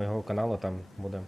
Його каналу там буде.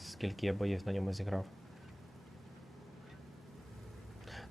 Скільки я боїв на ньому зіграв.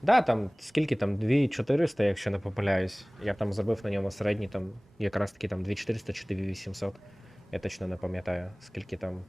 Да, там скільки там 2400, якщо не помиляюсь. Я там зробив на ньому середній там якраз таки там 2400 чи 2800. Я точно не пам'ятаю, скільки там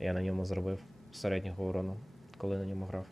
я на ньому зробив середнього урону, коли на ньому грав.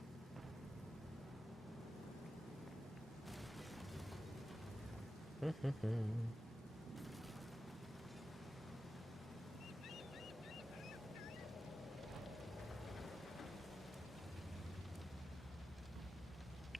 Мгм.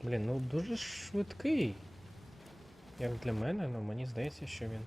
Блін, ну дуже швидкий. Як для мене, ну мені здається, що він.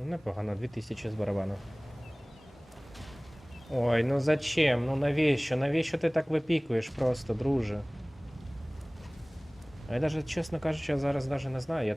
Ну, непогано, 2000 з барабану. Ой, ну зачем? Ну навіщо? Навіщо ти так випікуєш просто, друже? А я даже, чесно кажучи, я зараз даже не знаю, я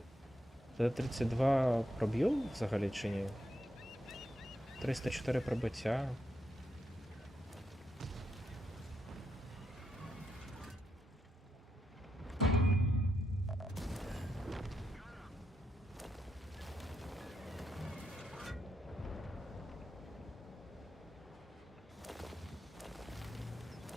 Т-32 проб'ю взагалі чи ні? 304 пробиття.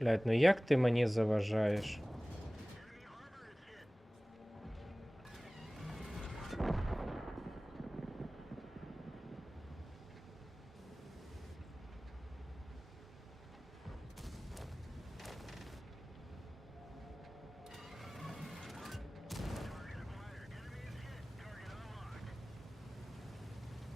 Блядь, ну як ти мені заважаєш?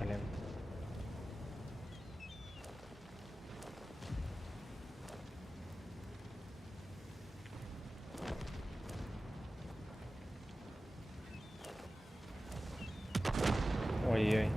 Блін. Ой-ой.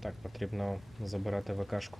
Так, потрібно забирати ВКшку.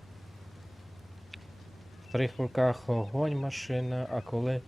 В трьох руках огонь, машина, а коли.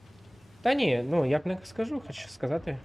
Та ні, ну я б не скажу, хочу сказати.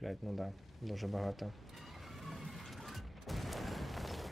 Блять, ну да, дуже багато.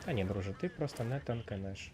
Та ні, друже, ти просто не танканеш.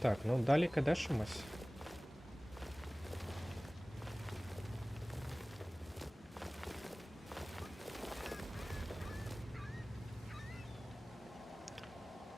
Так, ну далі кадешимось.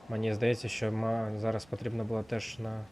Мені здається, що зараз потрібно було теж на.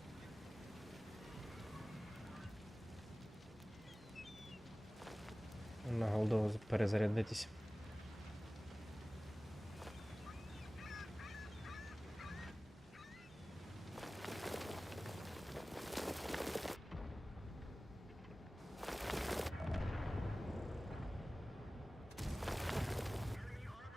На голду перезарядитись.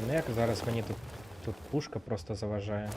Мене як зараз мені тут, тут пушка просто заважає.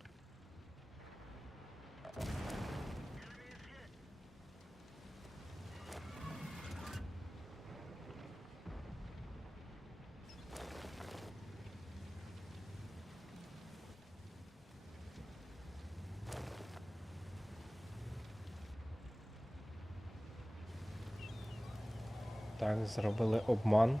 Так, зробили обман.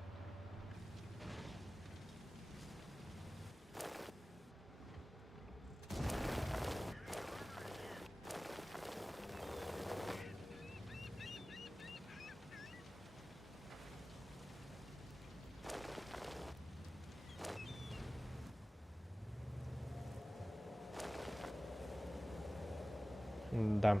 Да.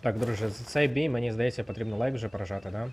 Так, друже, за цей бій, мені здається, потрібно лайк вже прожати, да?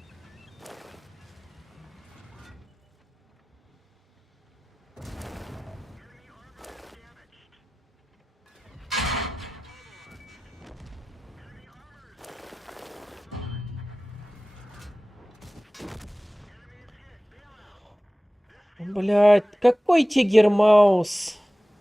Блять, какой тигер-маус?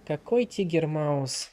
Какой тигер-маус?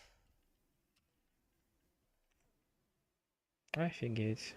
Офигеть.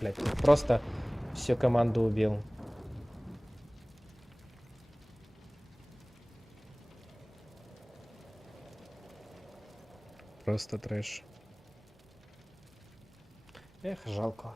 Блять, просто всю команду убил. Просто трэш. Эх, жалко.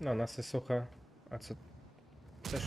Ну, у нас і суха. А це. Це ж.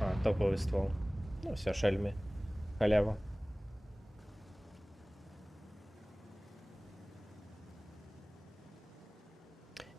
А, топовий ствол. Ну, все, шельмі. Халява.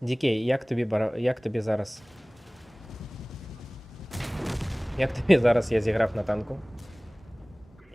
Дікей, як тобі бара... як тобі зараз? Як тобі зараз я зіграв на танку?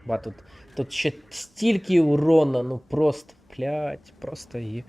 Ба тут, тут ще стільки урона, ну просто, блядь, просто і.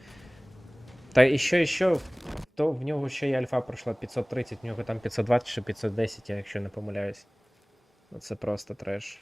Та і що, і що, то в нього ще й альфа пройшла 530, в нього там 520 чи 510, я якщо не помиляюсь. Ну це просто треш.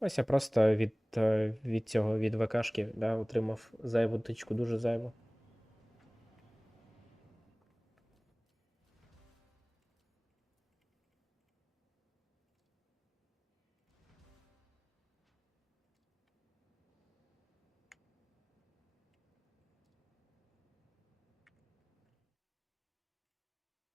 Ось я просто від, е, від цього від ВКшки да, отримав зайву тичку, дуже зайву.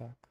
Так.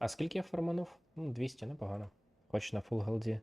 А скільки я форманув? Ну, 200, непогано. Хоч на фул голді.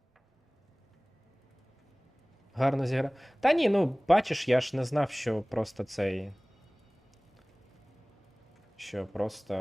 Гарно зіграв. Та ні, ну бачиш, я ж не знав, що просто цей. Що просто.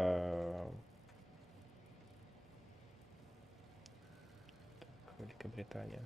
Так, Велика Британія.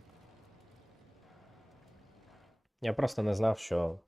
Я просто не знав, що.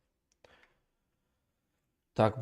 Так,